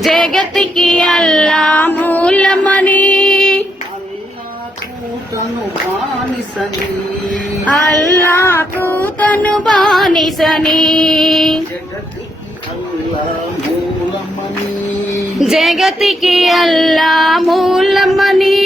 జగతికి అల్లా మూలమని. అల్లాకు తను బానిసని. జగతికి అల్లా మూలమని.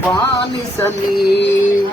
బానిసని.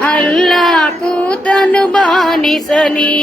అల్లాకు తను బానిసని.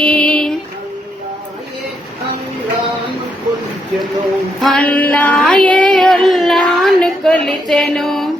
అల్లాయే అల్లాను కొలిచెను.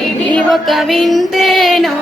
ఇది ఒక వింతేనో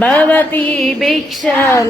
భవతి భిక్షాం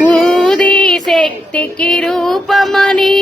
మోదీ శక్తికి రూపమని రూపమని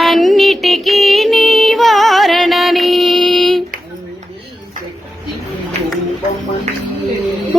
అన్నిటికీ నివారణని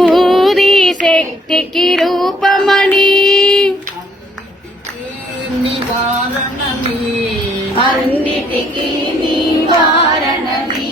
ఊది శక్తికి అన్నిటికీ నివారణని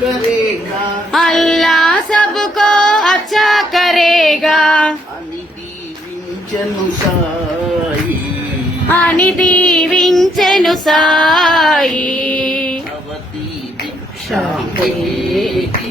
కరేగా అల్లా సబ్కో అచ్చా కరేగా అని దీవించను సాయి. భిక్షాం దేహి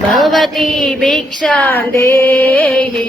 భవతి భిక్షాం దేహి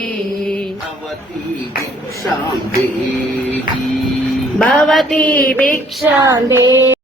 భవతి భిక్షాం దేహి భవతి భిక్షాం దేహి